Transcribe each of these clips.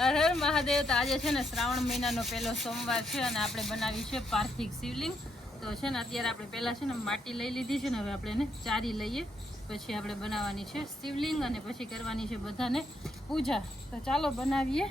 હર હર મહાદેવ તો આજે છે ને શ્રાવણ મહિનાનો પહેલો સોમવાર છે અને આપણે બનાવી છે પાર્થિક શિવલિંગ. તો છે ને અત્યારે આપણે પહેલાં છે ને માટી લઈ લીધી છે ને હવે આપણે એને ચારી લઈએ. પછી આપણે બનાવવાની છે શિવલિંગ અને પછી કરવાની છે બધાને પૂજા. તો ચાલો બનાવીએ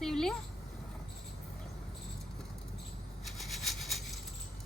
શિવલિંગ.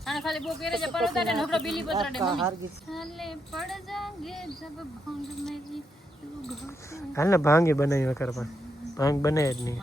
આને ખાલી બહુ પહેરે છે પર ઉતારે નકરો બીલી પત્ર દે મમ્મી. હાલે પડ જાંગે જબ ભંગ મેરી તું ઘોટે હાલ ને ભાંગી બનાવી પણ. ભાંગ બને જ નહીં.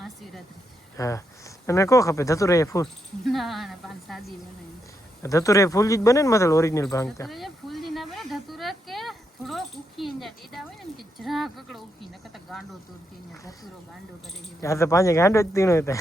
હા. તમે કહો ખપે ધતુરે ફૂલ. ના ના પાન સાદી બનાવી ધતુરે ફૂલ જ બને ને મતલબ ઓરિજિનલ ધતુરા જે ફૂલજી ના બને ધતુરા કે થોડો ઉખી ને ડીડા હોય ને કે જરા કકડો ઉખી ન કતા ગાંડો તોડતી ને ધતુરો ગાંડો કરે છે. આ તો પાંચે ગાંડો જ તીણો હતા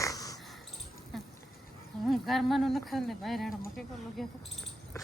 હું ઘરમાં નખર ને બહાર હાડમાં કે કરલો ગયો તો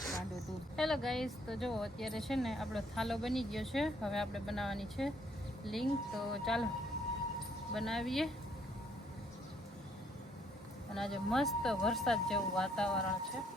ગાંડો તોડ હેલો ગાઈસ તો જો અત્યારે છે ને આપણો થાલો બની ગયો છે. હવે આપણે બનાવવાની છે લિંક તો ચાલો. બનાવીએ. અને આજે મસ્ત વરસાદ જેવું વાતાવરણ છે.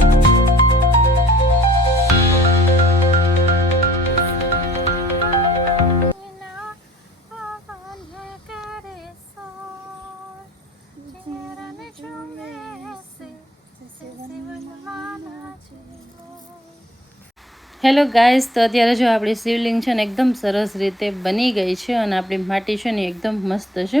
હેલો ગાઈસ તો અત્યારે જો આપણી શિવલિંગ છે ને એકદમ સરસ રીતે બની ગઈ છે અને આપણી માટી છે ને એકદમ મસ્ત છે.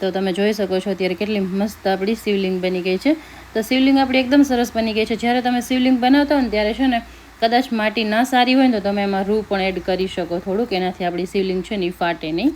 તો તમે જોઈ શકો છો અત્યારે કેટલી મસ્ત આપણી શિવલિંગ બની ગઈ છે. તો શિવલિંગ આપણી એકદમ સરસ બની ગઈ છે. જ્યારે તમે શિવલિંગ બનાવતા હોય ને ત્યારે છે ને કદાચ માટી ના સારી હોય ને તો તમે એમાં રૂ પણ એડ કરી શકો થોડુંક. એનાથી આપણી શિવલિંગ છે ને એ ફાટે નહીં.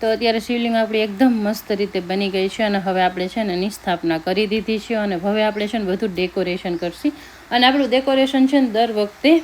તો અત્યારે શિવલિંગ આપણી એકદમ મસ્ત રીતે બની ગઈ છે અને હવે આપણે છે ને એની સ્થાપના કરી દીધી છે અને હવે આપણે છે ને બધું ડેકોરેશન કરશી. અને આપણું ડેકોરેશન છે ને દર વખતે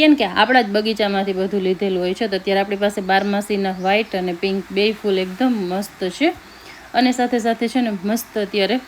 કેમ કે આપણા જ બગીચામાંથી બધું લીધેલું હોય છે, તો અત્યારે આપણી પાસે બારમાસીના વ્હાઇટ અને પિંક બે ફૂલ એકદમ મસ્ત છે. અને સાથે સાથે છે ને મસ્ત અત્યારે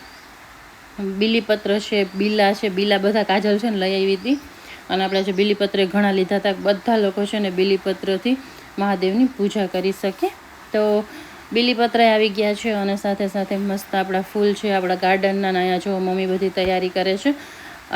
બીલીપત્ર છે, બીલા છે, બીલા બધા કાજલ છે ને લઈ આવી હતી. અને આપણે જે બીલીપત્ર ઘણા લીધા હતા, બધા લોકો છે ને બીલીપત્રથી મહાદેવની પૂજા કરી શકે. તો બીલીપત્ર આવી ગયા છે અને સાથે સાથે મસ્ત આપણા ફૂલ છે, આપણા ગાર્ડનના અહીંયા જો મમ્મી બધી તૈયારી કરે છે.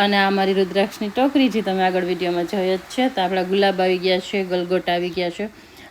અને આ મારી રુદ્રાક્ષની ટોકરી જે તમે આગળ વિડીયોમાં જોઈ જ છે, તો આપણા ગુલાબ આવી ગયા છે, ગલગોટ આવી ગયા છે.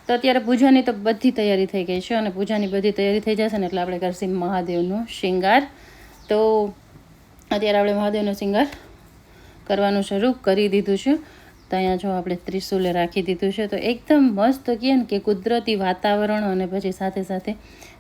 તો અત્યારે પૂજાની તો બધી તૈયારી થઈ ગઈ છે અને પૂજાની બધી તૈયારી થઈ જશે ને એટલે આપણે કરશે મહાદેવનો શિંગાર. તો અત્યારે આપણે મહાદેવનો શૃંગાર કરવાનું શરૂ કરી દીધું છે. તો અહીંયા જો આપણે ત્રિશુલે રાખી દીધું છે. તો એકદમ મસ્ત કહે ને કે કુદરતી વાતાવરણ અને પછી સાથે સાથે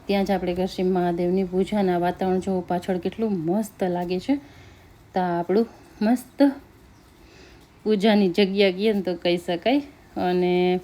ત્યાં જ આપણે કરશું મહાદેવની પૂજાના વાતાવરણ. જો પાછળ કેટલું મસ્ત લાગે છે. તો આપણું મસ્ત. પૂજાની જગ્યા કહીએ ને તો કહી શકાય. અને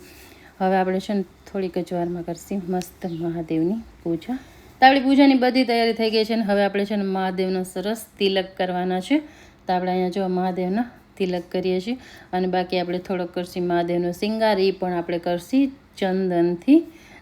હવે આપણે છે ને થોડીક જ વારમાં કરશું. મસ્ત મહાદેવની પૂજા. તો આપણી પૂજાની બધી તૈયારી થઈ ગઈ છે ને હવે આપણે છે ને મહાદેવનો સરસ તિલક કરવાના છે. તો આપણે અહીંયા જો મહાદેવના તિલક કરીએ છીએ. અને બાકી આપણે થોડોક કરશું મહાદેવનો શિંગાર. એ પણ આપણે કરશું ચંદનથી.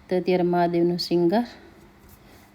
તો અત્યારે મહાદેવનો શિંગાર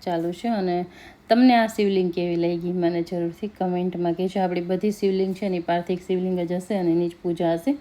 ચાલુ છે. અને તમને આ શિવલિંગ કેવી લાગી? મને જરૂરથી કમેન્ટમાં કહેજો. આપણી બધી શિવલિંગ છે ને પાર્થિક શિવલિંગ જ હશે અને એની જ પૂજા હશે.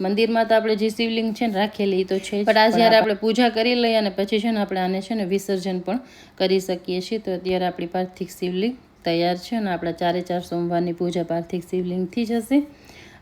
મંદિરમાં તો આપણે જે શિવલિંગ છે ને રાખેલી તો છે પણ આ જ્યારે આપણે પૂજા કરી લઈએ અને પછી છે ને આપણે આને છે ને વિસર્જન પણ કરી શકીએ છીએ તો અત્યારે આપણી પાર્થિક શિવલિંગ તૈયાર છે અને આપણા ચારે ચાર સોમવારની પૂજા પાર્થિક શિવલિંગથી જ હશે.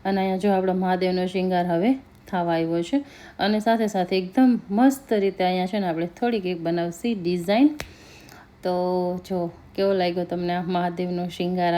અને અહીંયા જો આપણો મહાદેવનો શિંગાર હવે થવા આવ્યો છે. અને સાથે સાથે એકદમ મસ્ત રીતે અહીંયા છે ને આપણે થોડીક એક બનાવશી ડિઝાઇન. તો જો, કેવો લાગ્યો તમને આ મહાદેવનો શૃંગાર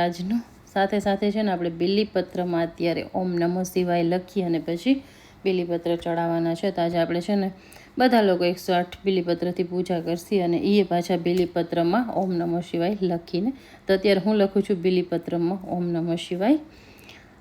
સાથે સાથે છે ને આપણે બિલીપત્રમાં અત્યારે ઓમ નમો શિવાય લખી અને પછી બિલીપત્ર ચડાવવાના છે. તો આજે આપણે છે ને બધા લોકો એકસો આઠ બિલીપત્રથી પૂજા કરશી અને એ પાછા બિલીપત્રમાં ઓમ નમો શિવાય લખીને. તો અત્યારે હું લખું છું બિલીપત્રમાં ઓમ નમો શિવાય.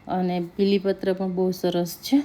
અને બિલીપત્ર પણ બહુ સરસ છે.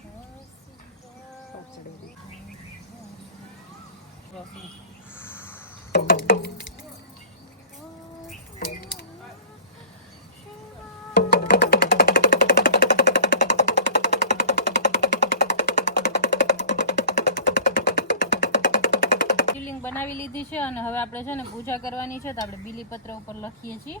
બનાવી લીધી છે અને હવે આપણે છે ને પૂજા કરવાની છે તો આપણે બીલીપત્ર ઉપર લખીએ છીએ.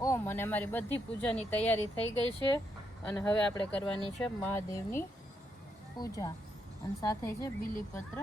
ઓમ, અને અમારી બધી પૂજાની તૈયારી થઈ ગઈ છે અને હવે આપણે કરવાની છે મહાદેવની પૂજા. અને સાથે છે બીલીપત્ર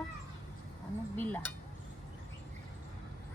અને બીલા.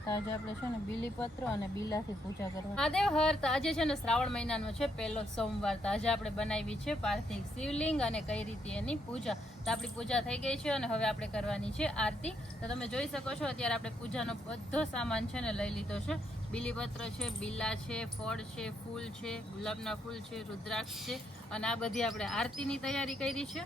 આજે આપણે છે ને બીલીપત્ર અને બીલાથી પૂજા કરવાની. મહાદેવ હર, તો આજે છે ને શ્રાવણ મહિનાનો છે, પહેલો સોમવાર. તો આજે આપણે બનાવી છે પાર્થિક શિવલિંગ અને કઈ રીતે એની પૂજા. તો આપણી પૂજા થઈ ગઈ છે અને હવે આપણે કરવાની છે આરતી. તો તમે જોઈ શકો છો, અત્યારે આપણે પૂજાનો બધો સામાન છે ને લઈ લીધો છે. બીલીપત્ર છે, બીલા છે, ફળ છે, ફૂલ છે, ગુલાબના ફૂલ છે, રુદ્રાક્ષ છે. અને આ બધી આપણે આરતીની તૈયારી કરી છે.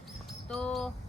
તો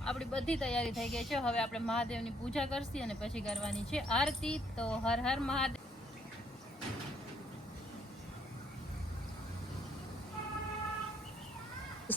આપણી બધી તૈયારી થઈ ગઈ છે. હવે આપણે મહાદેવની પૂજા કરશી અને પછી કરવાની છે આરતી. તો હર હર મહાદેવ.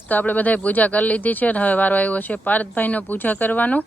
તો આપણે બધાએ પૂજા કરી લીધી છે અને હવે વારો આવ્યો છે પાર્થભાઈનો પૂજા કરવાનો.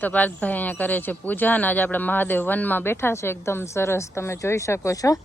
તો પાર્થભાઈ અહીંયા કરે છે પૂજા અને આજે આપણે મહાદેવ વનમાં બેઠા છે. એકદમ સરસ, તમે જોઈ શકો છો.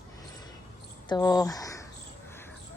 તો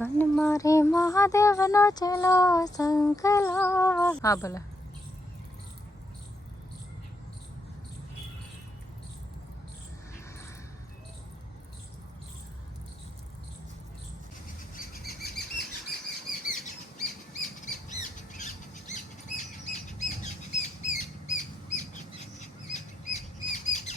વન મારે મહાદેવનો ચલો સંકલો. હા ભલે.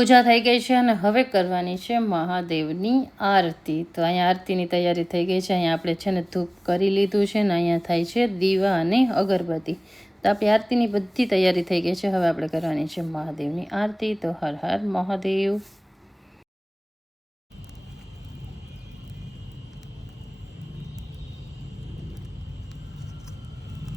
પૂજા થઈ ગઈ છે અને હવે કરવાની છે મહાદેવની આરતી. તો અહીંયા આરતીની તૈયારી થઈ ગઈ છે. અહીંયા આપણે છે ને ધૂપ કરી લીધું છે ને અહીંયા થાય છે દીવા અને અગરબત્તી. તો આપણી આરતીની બધી તૈયારી થઈ ગઈ છે. હવે આપણે કરવાની છે મહાદેવની આરતી. તો હર હર મહાદેવ.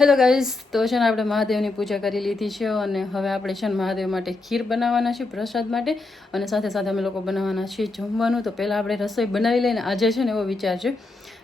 હેલો ગાઈઝ તો છે ને આપણે મહાદેવની પૂજા કરી લીધી છે અને હવે આપણે છે ને મહાદેવ માટે ખીર બનાવવાના છે પ્રસાદ માટે અને સાથે સાથે અમે લોકો બનાવવાના છીએ જમવાનું. તો પહેલાં આપણે રસોઈ બનાવી લઈને આજે છે ને એવો વિચાર છે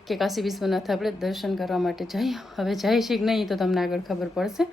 કે કાશી વિશ્વનાથ આપણે દર્શન કરવા માટે જઈએ. હવે જઈ છીએ કે નહીં તો તમને આગળ ખબર પડશે.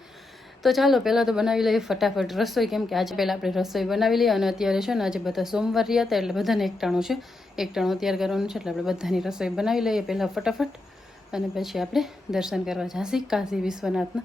તો ચાલો, પહેલાં તો બનાવી લઈએ ફટાફટ રસોઈ. કેમ કે આજે પહેલાં આપણે રસોઈ બનાવી લઈએ અને અત્યારે છે ને આજે બધા સોમવાર રહ્યા હતા એટલે બધાને એકટાણું છે. એકટાણું તૈયાર કરવાનું છે એટલે આપણે બધાની રસોઈ બનાવી લઈએ પહેલાં ફટાફટ. અને પછી આપણે દર્શન કરવા ઝાંસી કાશી વિશ્વનાથના.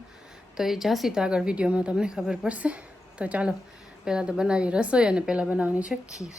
તો એ ઝાંસી તો આગળ વિડીયોમાં તમને ખબર પડશે. તો ચાલો, પહેલાં તો બનાવી રસોઈ અને પહેલાં બનાવવાની છે ખીર.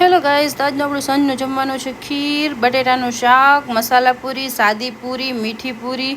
હેલો ગાઈઝ તો આજનું આપણું સાંજનું જમવાનું છે ખીર, બટેટાનું શાક, મસાલા પૂરી, સાદી પૂરી, મીઠી પૂરી,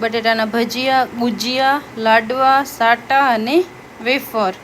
બટેટાના ભજીયા, ગુજિયા, લાડવા, સાટા અને વેફર.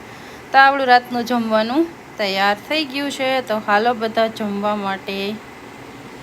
તો આપણું રાતનું જમવાનું તૈયાર થઈ ગયું છે. તો હાલો બધા જમવા માટે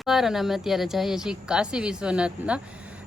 અને અમે અત્યારે જઈએ છીએ કાશી વિશ્વનાથના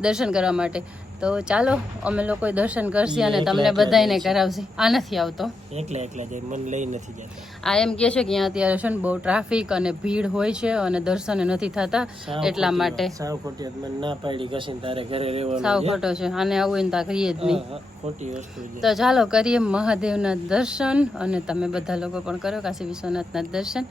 દર્શન કરવા માટે. તો ચાલો અમે લોકો દર્શન કરશે અને તમને બધાને કરાવશે. આ નથી આવતો. એકલા એકલા જાય મન લઈ નથી જતા. આ એમ કહે છે કે અહીંયા અત્યારે છે ને બહુ ટ્રાફિક અને ભીડ હોય છે અને દર્શન નથી થતા એટલા માટે. સાવ ખોટી મને ના પાડી ઘસીને તારે ઘરે રહેવાનું સાવ ખોટો છે. આને આવું એને તા કરીએ જ નહીં. ખોટી વસ્તુ તો ચાલો કરીએ મહાદેવના દર્શન અને તમે બધા લોકો પણ કરો કાશી વિશ્વનાથના દર્શન.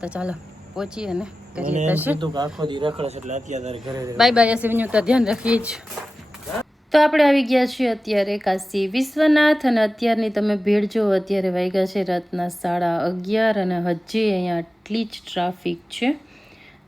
તો ચાલો. પહોંચીએ અને. બાય બાય શિવન્યુ તો ધ્યાન રાખીએ જ. તો આપણે આવી ગયા છીએ અત્યારે કાશી વિશ્વનાથ અને અત્યારની તમે ભીડ જુઓ અત્યારે વાગ્યા છે રાતના સાડા અગિયાર અને હજી અહીંયા આટલી જ ટ્રાફિક છે.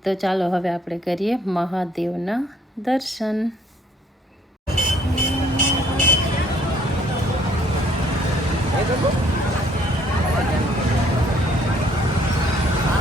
તો ચાલો હવે આપણે કરીએ મહાદેવના દર્શન.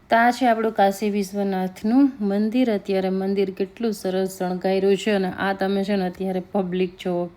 તો આ છે આપણું કાશી વિશ્વનાથનું મંદિર. અત્યારે મંદિર કેટલું સરસ શણગાર્યું છે અને આ તમે છે ને અત્યારે પબ્લિક છો.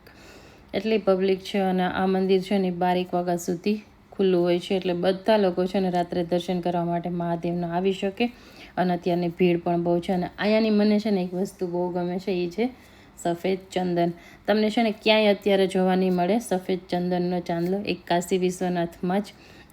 એટલી પબ્લિક છે અને આ મંદિર છે ને બારેક વાગ્યા સુધી ખુલ્લું હોય છે. એટલે બધા લોકો છે ને રાત્રે દર્શન કરવા માટે મહાદેવના આવી શકે અને અત્યારની ભીડ પણ બહુ છે. અને અહીંયાની મને છે ને એક વસ્તુ બહુ ગમે છે એ છે સફેદ ચંદન. તમને છે ને ક્યાંય અત્યારે જોવા નહીં મળે સફેદ ચંદનનો ચાંદલો. એક કાશી વિશ્વનાથમાં જ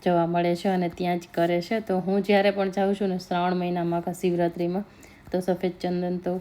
જોવા મળે છે અને ત્યાં જ કરે છે. તો હું જ્યારે પણ જાઉં છું ને શ્રાવણ મહિનામાં આખા શિવરાત્રિમાં, તો સફેદ ચંદન તો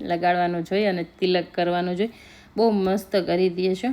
લગાડવાનું જોઈએ અને તિલક કરવાનું જોઈએ બહુ મસ્ત કરી દે છે.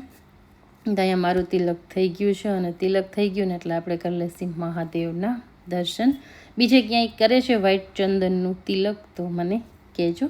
અહીંયા મારું તિલક થઈ ગયું છે અને તિલક થઈ ગયું ને એટલે આપણે કરી લઈશું મહાદેવના દર્શન. બીજે ક્યાંય કરે છે વ્હાઈટ ચંદનનું તિલક તો મને કહેજો.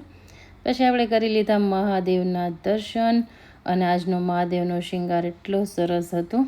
પછી આપણે કરી લીધા મહાદેવના દર્શન અને આજનો મહાદેવનો શિંગાર એટલો સરસ હતો.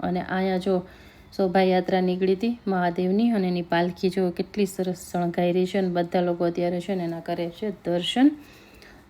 અને અહીંયા જો શોભાયાત્રા નીકળી હતી. મહાદેવની અને એની પાલખી જો કેટલી સરસ શણગાઈ રહી છે અને બધા લોકો અત્યારે છે ને એના કરે છે દર્શન.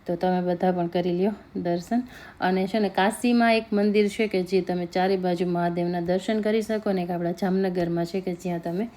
તો તમે બધા પણ કરી લ્યો દર્શન. અને છે ને કાશીમાં એક મંદિર છે કે જે તમે ચારે બાજુ મહાદેવના દર્શન કરી શકો ને એક આપણા જામનગરમાં છે કે જ્યાં તમે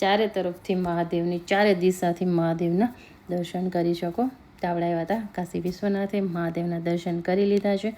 ચારે તરફથી મહાદેવની, ચારે દિશાથી મહાદેવના દર્શન કરી શકો. તાવડા એવા હતા કાશી વિશ્વનાથે મહાદેવના દર્શન કરી લીધા છે.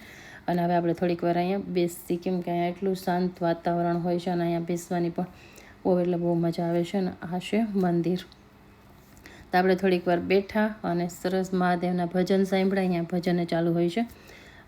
અને હવે આપણે થોડીક વાર અહીંયા બેસી, કેમ કે અહીંયા એટલું શાંત વાતાવરણ હોય છે અને અહીંયા બેસવાની પણ બહુ એટલે બહુ મજા આવે છે અને આ છે મંદિર. તો આપણે થોડીક વાર બેઠા અને સરસ મહાદેવના ભજન સાંભળ્યા, અહીંયા ભજન ચાલુ હોય છે.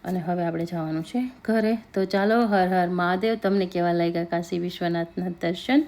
અને હવે આપણે જવાનું છે ઘરે. તો ચાલો, હર હર મહાદેવ. તમને કેવા લાગ્યા કાશી વિશ્વનાથના દર્શન?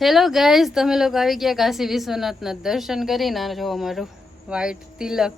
હેલો ગાઈઝ તમે લોકો આવી ગયા કાશી વિશ્વનાથના દર્શન કરીને. આ જોવો અમારું વ્હાઈટ તિલક.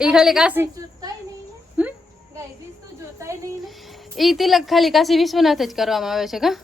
એ ખાલી કાશી? ઈ તિલક ખાલી કાશી વિશ્વનાથ જ કરવામાં આવે છે કા?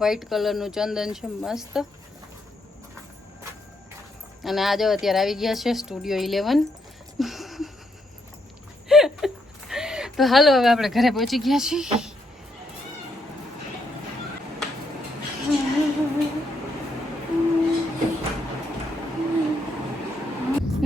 વ્હાઈટ કલરનું ચંદન છે મસ્ત. અને આ જો અત્યારે આવી ગયા છે સ્ટુડિયો ઇલેવન તો હાલો હવે આપણે ઘરે પહોંચી ગયા છીએ.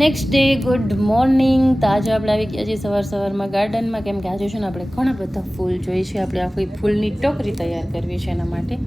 નેક્સ્ટ ડે ગુડ મોર્નિંગ તો આજે આપણે આવી ગયા છીએ સવાર સવારમાં ગાર્ડનમાં કેમ કે આજે છે ને આપણે ઘણા બધા ફૂલ જોઈએ છે આપણે આખી ફૂલની ટોકરી તૈયાર કરવી છે એના માટે.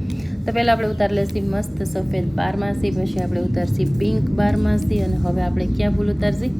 તો પહેલાં આપણે ઉતાર લેશી મસ્ત સફેદ બારમાસી, પછી આપણે ઉતારશી પિંક બારમાસી અને હવે આપણે ક્યાં ફૂલ ઉતારશી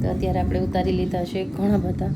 તો અત્યારે આપણે ઉતારી લીધા છે ઘણા બધા.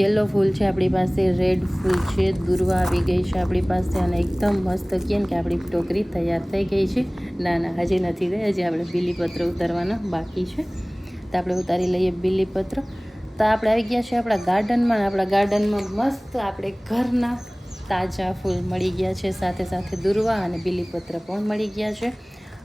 યલો ફૂલ છે આપણી પાસે રેડ ફૂલ છે, દુર્વા આવી ગઈ છે આપણી પાસે અને એકદમ મસ્ત કેમ કે આપણી ટોકરી તૈયાર થઈ ગઈ છે. ના ના, હજી નથી થઈ, હજી આપણે બીલીપત્ર ઉતારવાના બાકી છે. તો આપણે ઉતારી લઈએ બીલીપત્ર. તો આપણે આવી ગયા છે આપણા ગાર્ડનમાં. આપણા ગાર્ડનમાં મસ્ત આપણે ઘરના તાજા ફૂલ મળી ગયા છે. સાથે સાથે દુર્વા અને બીલીપત્ર પણ મળી ગયા છે.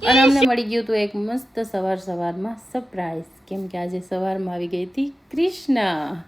અને અમને મળી ગયું હતું એક મસ્ત સવાર સવારમાં સરપ્રાઈઝ કેમ કે આજે સવારમાં આવી ગઈ હતી ક્રિષ્ના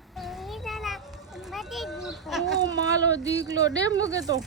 ઓ માલો દીકલો ડેમ મૂકે તો.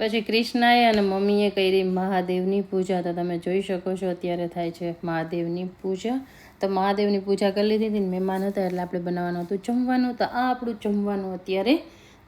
પછી કૃષ્ણાએ અને મમ્મીએ કરી મહાદેવની પૂજા. તો તમે જોઈ શકો છો અત્યારે થાય છે મહાદેવની પૂજા. તો મહાદેવની પૂજા કરી લીધી હતી મહેમાન હતા એટલે આપણે બનાવવાનું હતું જમવાનું. તો આ આપણું જમવાનું અત્યારે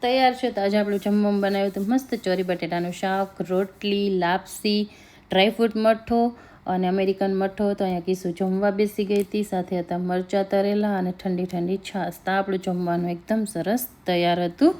તૈયાર છે. તો આજે આપણું જમવાનું બનાવ્યું તો મસ્ત ચોરી બટેટાનું શાક, રોટલી, લાપસી, ડ્રાયફ્રૂટ, મઠો અને અમેરિકન મઠો તો અહીંયા કીશું જમવા બેસી ગઈ હતી. સાથે હતા મરચાં તરેલા અને ઠંડી ઠંડી છાસ તો આપણું જમવાનું એકદમ સરસ તૈયાર હતું.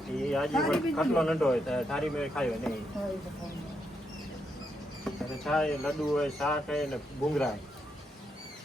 હોય તો શાક હોય ભૂંગરા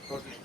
રોટલી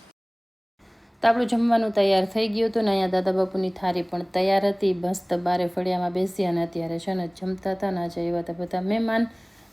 તો આપણું જમવાનું તૈયાર થઈ ગયું હતું ને અહીંયા દાદા બાપુની થાળી પણ તૈયાર હતી. મસ્ત બારે ફળિયામાં બેસી અને અત્યારે છે ને જમતા હતા ને આજે એવા હતા બધા મહેમાન.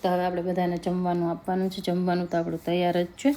તો હવે આપણે બધાને જમવાનું આપવાનું છે. જમવાનું તો આપણું તૈયાર જ છે.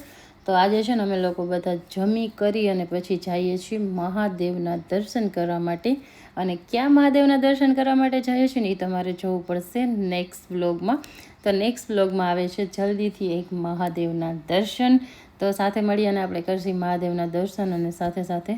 તો આજે છે ને અમે લોકો બધા જમી કરી અને પછી જઈએ છીએ મહાદેવના દર્શન કરવા માટે. અને ક્યાં મહાદેવના દર્શન કરવા માટે જઈએ છીએ ને એ તમારે જોવું પડશે નેક્સ્ટ બ્લોગમાં તો નેક્સ્ટ બ્લોગમાં આવે છે જલ્દીથી એક મહાદેવના દર્શન. તો સાથે મળી અને આપણે કરશી મહાદેવના દર્શન અને સાથે સાથે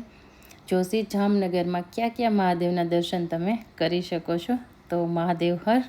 જોશી જામનગરમાં ક્યાં ક્યાં મહાદેવના દર્શન તમે કરી શકો છો. તો મહાદેવ હર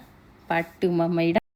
પાર્ટ ટુમાં મળ્યા.